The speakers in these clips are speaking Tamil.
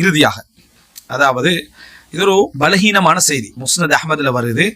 இறுதியாக. அதாவது இது ஒரு பலகீனமான செய்தி. முஸ்னத் அஹமதுல வருது.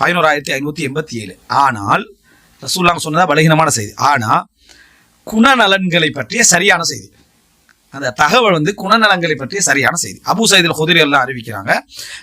பதினோராயிரத்தி ஐநூற்றி எண்பத்தி ஏழு. ஆனால் ரசூல்லாங்க சொன்னதா பலகீனமான செய்தி. ஆனால் குணநலன்களை பற்றிய சரியான செய்தி. அந்த தகவல் வந்து குணநலன்களை பற்றிய சரியான செய்தி. அபு சைதில் ஹுதிரி எல்லாம் அறிவிக்கிறாங்க.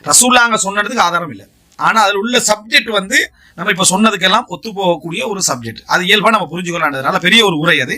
ரசூல்லாங்க சொன்னதுக்கு ஆதாரம் இல்லை. ஆனால் அதில் உள்ள சப்ஜெக்ட் வந்து நம்ம இப்போ சொன்னதுக்கெல்லாம் ஒத்து போகக்கூடிய ஒரு சப்ஜெக்ட் அது இயல்பாக நம்ம புரிஞ்சுக்கலான்றதுனால பெரிய ஒரு உரை அது.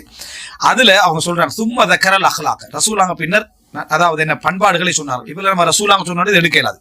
அதில் அவங்க சொல்கிறாங்க சும்மா தக்கரல் அஹ்லாக்க ரசூலாங்க பின்னர் அதாவது என்ன பண்பாடுகளை சொன்னார் இப்போ நம்ம ரசூலாங்க சொன்னது இது எடுக்க இயலாது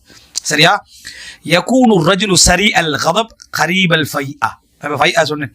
சரியா? யகூனு ரஜுலு சரி அல் கதப் கரீபல் ஃபைஆ. ஃபை ஃபைஆ சொன்னேன்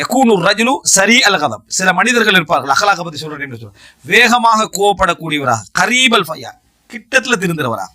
யகூனு ரஜுலு சரி அல் கதப். சில மனிதர்கள் இருப்பார்கள். அகலாக பற்றி சொல்றேன் என்று சொல்றேன் வேகமாக கோவப்படக்கூடியவராக கரீபல் ஃபையா கிட்டத்தில் திருந்துறவரா?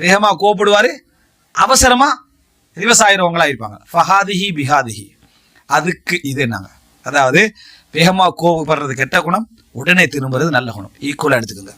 வேகமாக கோவப்படுவார்? அவசரமா ரிவர்ஸ் இருப்பாங்க. ஃபஹாதிஹி பிஹாதிஹி. அதுக்கு இது என்னங்க? அதாவது வேகமாக கோவப்படுறது கெட்ட குணம் உடனே திரும்புறது நல்ல குணம். ஈக்குவலாக எடுத்துக்கோங்க.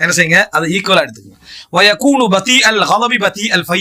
என்ன செய்யுங்க? அதை ஈக்குவலாக எடுத்துக்கோங்க. வயக்கூனு பதி அல் ஹலபி பதி அல் ஃபை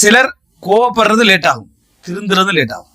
சிலர் கோவப்படுறது லேட் ஆகும். திருந்துறது லேட் ஆகும்.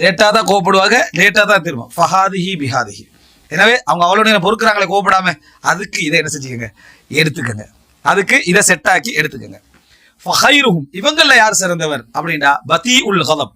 லேட்டாக தான் கோவப்படுவாங்க லேட்டாக தான் திரும்பும் ஃபஹாதிஹி பிஹாதிஹி. எனவே அவங்க அவ்வளோ நேரம் பொறுக்கிறாங்களே கோவப்படாம அதுக்கு இதை என்ன செஞ்சுக்கோங்க? எடுத்துக்கோங்க. அதுக்கு இதை செட் ஆக்கி எடுத்துக்கோங்க. ஃபஹைருஹும். இவங்களில் யார் சிறந்தவர் அப்படின்னா பதி உல் ஹதப்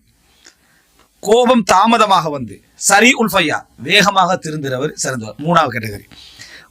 கோபம் தாமதமாக வந்து சரி உல் ஃபையா வேகமாக திருந்துறவர் சிறந்தவர் மூணாவது கேட்டகரி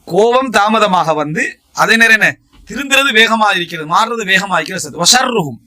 கோபம் தாமதமாக வந்து அதே நேரம் என்ன திருந்துறது வேகமாக இருக்கிறது மாறுறது வேகமாக இருக்கிறது சிறந்தது. வஷர்ருஹும்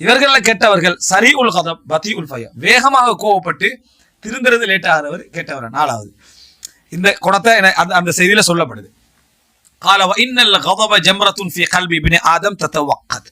இவர்களில் கெட்டவர்கள் சரி உல் கதப் பதி உல் ஃபையா வேகமாக கோவப்பட்டு திருந்துறது லேட் ஆகிறவர் கெட்டவர் நாலாவது இந்த குணத்தை என- அந்த அந்த செய்தியில சொல்லப்படுது قال وان الغضب جمره في قلب ابن ادم تتوقد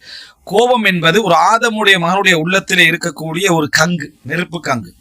கோபம் என்பது ஒரு ஆதமுடைய மகனுடைய உள்ளத்திலே இருக்கக்கூடிய ஒரு கங்கு நெருப்பு கங்கு.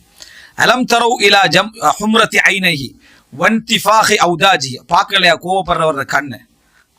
அலம் தரவு இலா ஜம் ஹும்ரத்தி ஐநகி வன்திஃபாஹி அவுதாஜி பார்க்கலையா? கோவப்படுறவர கண்ணு.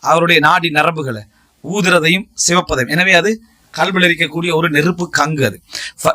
அவருடைய நாடி நரம்புகளை ஊதுறதையும் சிவப்பதையும். எனவே அது கல்வியில் இருக்கக்கூடிய ஒரு நெருப்பு கங்கு அது.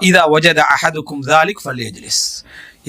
இதா ஒஜத அஹதுக்கும் தாலிக் ஃபல் எஜ்லிஸ்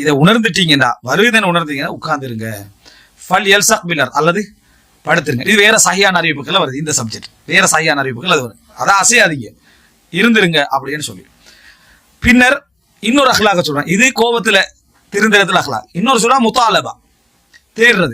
இதை உணர்ந்துட்டீங்கன்னா வருவதன் உணர்ந்தீங்கன்னா உட்காந்துருங்க ஃபல் எல்சக் பில்லர் அல்லது படுத்துருங்க. இது வேற சகியான அறிவிப்புகள் வருது இந்த சப்ஜெக்ட் வேற சகியான அறிவிப்புகள் அது வரும் அதான் அசையாதீங்க. இருந்துருங்க அப்படின்னு சொல்லி. பின்னர் இன்னொரு அஹ்லாக சொல்றேன். இது கோபத்துல திருந்திரத்தில் அஹ்லா இன்னொரு சொல்றா முத்தாலபா. தேடுறது.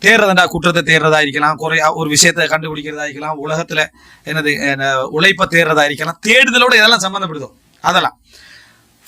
தேடுறதுண்டா குற்றத்தை தேடுறதா இருக்கலாம். குறை ஒரு விஷயத்தை கண்டுபிடிக்கிறதா இருக்கலாம். உலகத்துல என்னது என்ன, உழைப்பை தேடுறதா இருக்கலாம். தேடுதலோட இதெல்லாம் சம்மந்தப்படுதோ அதெல்லாம்.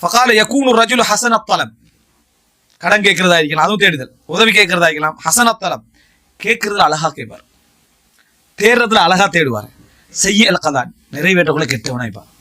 ஃபகால யக்கூனு ரஜுல் ஹசனத்தலம். கடன் கேட்கறதா இருக்கலாம். அதுவும் தேடுதல். உதவி கேட்கறதா இருக்கலாம். ஹசனத்தலம். கேட்கறதுல அழகா கேட்பார். தேடுறதுல அழகா தேடுவார். செய்ய இலக்கதான். நிறைவேற்றக்குள்ள கெட்டவனாயிருப்பான்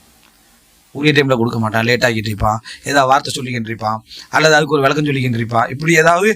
உரிய டைமில் கொடுக்க மாட்டான் லேட் ஆகிட்டு இருப்பான். ஏதாவது வார்த்தை சொல்லிக்கிட்டு இருப்பான். அல்லது அதுக்கு ஒரு விளக்கம் சொல்லிக்கிட்டு இருப்பான். இப்படி ஏதாவது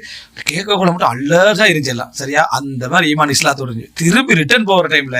கேட்கக்குள்ள மட்டும் அழகாக இருந்துச்சிடலாம் சரியா? அந்த மாதிரி ஈமான் இஸ்லாத்தோட இருந்துச்சு. திரும்பி ரிட்டர்ன் போகிற டைமில்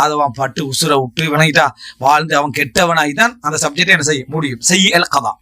அதை அவன் பட்டு உசுரை விட்டு வணங்கிட்டா வாழ்ந்து அவன் கெட்டவனாகி தான் அந்த சப்ஜெக்டை என்ன செய்ய முடியும். செய்ய இல் கதா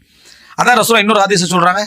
அதான் ரசோலா இன்னொரு ஆதேசம் சொல்கிறாங்க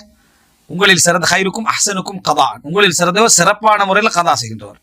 உங்களில் சிறந்த ஹைருக்கும் அஹ்சனுக்கும் கதா. உங்களில் சிறந்தவர் சிறப்பான முறையில் கதா செய்கின்றவர்.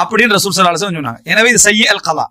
அப்படின்னு ரசூல் சலாசன் சொன்னாங்க. எனவே இது செய்ய அல் கதா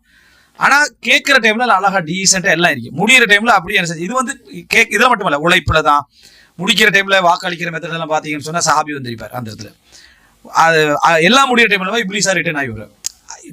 ஆனா கேட்கிற டைம்ல அழகா டீசெண்டா எல்லாம் இருக்கு. முடிகிற டைம்ல அப்படியே என்ன செய்யுது? இது வந்து கேக் இதில் மட்டும் இல்லை உழைப்புல தான். முடிக்கிற டைம்ல வாக்களிக்கிற மெத்தட் எல்லாம் பாத்தீங்கன்னு சொன்னா சாபி வந்திருப்பார் அந்த இடத்துல. அது எல்லாம் முடிகிற டைம்ல சார் ரிட்டர்ன் ஆகி தேர்ற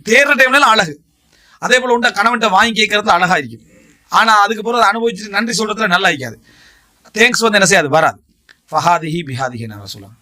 தேடுற டைம்ல அழகு. அதே போல உண்டா கணவன்கிட்ட வாங்கி கேட்கறதுல அழகா இருக்கும் ஆனா அதுக்கு பிறகு அதை அனுபவிச்சுட்டு நன்றி சொல்றதுல நல்லா இருக்காது. தேங்க்ஸ் வந்து என்ன செய்யாது வராது. ஃபஹாதிஹி பிஹாதிஹி நான் சொல்லலாம்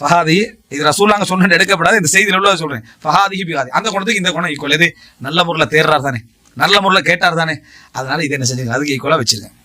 ஃபஹாதி இது ரசூலாங்க சொன்ன எடுக்கப்படாது இந்த செய்தியில் உள்ள சொல்கிறேன் ஃபஹாதிஹி பிஹாதி. அந்த குணத்துக்கு இந்த குணம் ஈக்குவல் எது? நல்ல முறையில் தேர்றார் தானே. நல்ல முறையில் கேட்டார் தானே. அதனால இதை என்ன செஞ்சுங்க அதுக்கு ஈக்குவலாக வச்சுருக்கேன்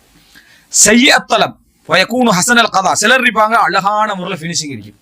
செய்ய அத்தலம் வயக்கூனு ஹசன் அல் கதா. சிலர் இருப்பாங்க அழகான முறையில் ஃபினிஷிங் இருக்கும்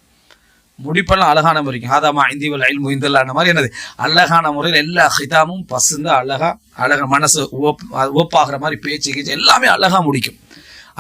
முடிப்பெல்லாம் அழகான முறை இருக்கும் ஹாதாமா இந்தி வல் ஐல் முயந்தல்லான மாதிரி என்னது? அழகான முறையில் எல்லா ஹிதாமும் பசுந்து அழகா அழகா மனசு ஓப் ஓப்பாகிற மாதிரி பேச்சு கீச்சு எல்லாமே அழகா முடிக்கும்.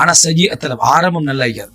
ஆனால் செய்யத்தலம் ஆரம்பம் நல்லா இருக்காது.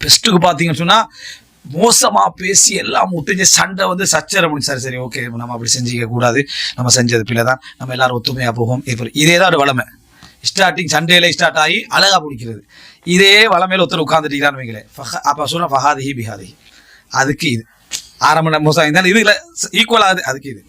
பெஸ்ட்டுக்கு பார்த்தீங்கன்னு சொன்னால் மோசமாக பேசி எல்லாம் ஒத்துஞ்சு சண்டை வந்து சச்சரவு முடிஞ்சு சரி சரி ஓகே நம்ம அப்படி செஞ்சுக்க கூடாது. நம்ம செஞ்சது பிள்ளை தான் நம்ம எல்லாரும் ஒத்துமையாக போகும். இப்போ இதே தான் ஒரு வளமை. ஸ்டார்டிங் சண்டேல ஸ்டார்ட் ஆகி அழகாக பிடிக்கிறது. இதே வளமையில் ஒருத்தர் உட்காந்துட்டீங்களான்னு வைங்களேன். ஃபஹ- அப்ப சொல்ல ஃபஹாதிஹி பிஹாதிஹி. அதுக்கு இது. ஆரம்ப மோசம் இருந்தாலும் இதுல ஈக்குவல் ஆகுது. அதுக்கு இது.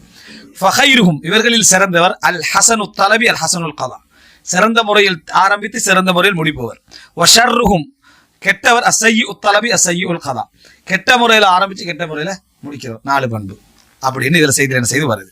ஃபஹைருஹும் இவர்களில் சிறந்தவர் அல் ஹசனு தலபி அல் ஹசனுல் கலா சிறந்த முறையில் ஆரம்பித்து சிறந்த முறையில் முடிப்பவர். ஒஷர்ருகும் கெட்டவர் அசையு உத்தலபி அசையு உல் கதா. கெட்ட முறையில் ஆரம்பித்து கெட்ட முறையில் முடிக்கிறோம். நாலு பண்பு. அப்படின்னு இதில் செய்தி என்ன செய்து வருது?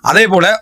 அதே போல்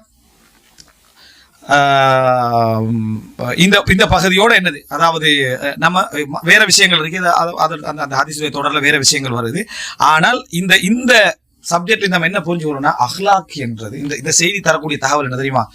இந்த இந்த பகுதியோட என்னது? அதாவது நம்ம வேற விஷயங்கள் இருக்கு. அது- அது- அந்த அந்த ஹதீஸ் தொடரில் வேற விஷயங்கள் வருது. ஆனால் இந்த இந்த சப்ஜெக்ட்ல நம்ம என்ன புரிஞ்சுக்கணும்னா அஹ்லாக் என்றது இந்த இந்த செய்தி தரக்கூடிய தகவல் என்ன தெரியுமா?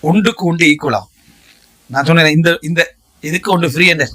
ஒன்றுக்கு ஒன்று ஈக்குவலாகும் நான் சொன்னேன் இந்த இந்த இதுக்கு ஒன்று ஃப்ரீ என்ன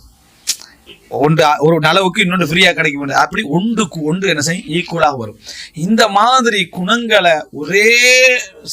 ஒன்று ஒரு அளவுக்கு இன்னொன்று ஃப்ரீயாக கிடைக்கும் அப்படி ஒன்றுக்கு ஒன்று என்ன செய்யும்? ஈக்குவலாக வரும். இந்த மாதிரி குணங்களை ஒரே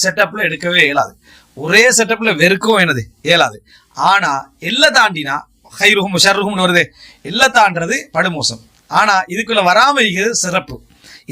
செட்டப்பில் எடுக்கவே இயலாது. ஒரே செட்டப்பில் வெறுக்கவும் என்னது? இயலாது. ஆனால் எல்லாம் தாண்டினா ஹைருகும் ஷர்ருகும்னு வருது. எல்லாம் தாண்டது படுமோசம். ஆனால் இதுக்குள்ளே வராமல் இருக்கிறது சிறப்பு.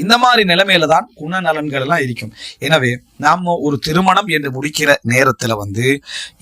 இந்த மாதிரி நிலைமையில தான் குணநலன்கள் எல்லாம் இருக்கும். எனவே நாம ஒரு திருமணம் என்று முடிக்கிற நேரத்துல வந்து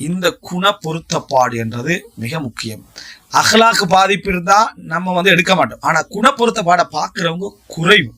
இந்த குண பொருத்தப்பாடு என்றது மிக முக்கியம். அகலாக்கு பாதிப்பு இருந்தா நம்ம வந்து எடுக்க மாட்டோம். ஆனா குண பொருத்தப்பாடை பார்க்கிறவங்க குறைவு.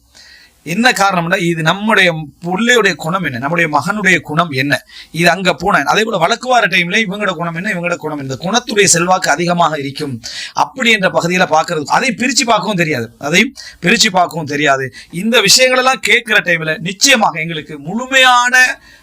என்ன காரணம்னா இது நம்முடைய பிள்ளையுடைய குணம் என்ன? நம்முடைய மகனுடைய குணம் என்ன? இது அங்க போன அதே போல வழக்குவார டைம்ல இவங்களோட குணம் என்ன? இவங்களோட குணம் இந்த குணத்துடைய செல்வாக்கு அதிகமாக இருக்கும். அப்படி என்ற பகுதியில பார்க்கறது அதை பிரிச்சு பார்க்கவும் தெரியாது. அதையும் பிரிச்சு பார்க்கவும் தெரியாது. இந்த விஷயங்கள் எல்லாம் கேட்கிற டைம்ல நிச்சயமாக எங்களுக்கு முழுமையான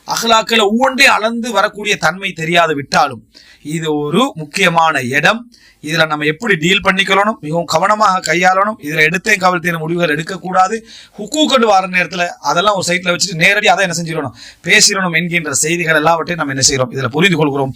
அகலாக்களை ஒவ்வொன்றே அளந்து வரக்கூடிய தன்மை தெரியாது விட்டாலும் இது ஒரு முக்கியமான இடம். இதுல நம்ம எப்படி டீல் பண்ணிக்கணும் மிகவும் கவனமாக கையாளணும். இதுல எடுத்தே கவலத்தின முடிவுகள் எடுக்கக்கூடாது. ஹுக்கூக்கண்டு வர நேரத்துல அதெல்லாம் ஒரு சைட்ல வச்சுட்டு நேரடி அதை என்ன செஞ்சிடணும்? பேசிடணும் என்கின்ற செய்திகள் எல்லாவற்றையும் நம்ம என்ன செய்யறோம்? இதுல புரிந்து கொள்கிறோம்.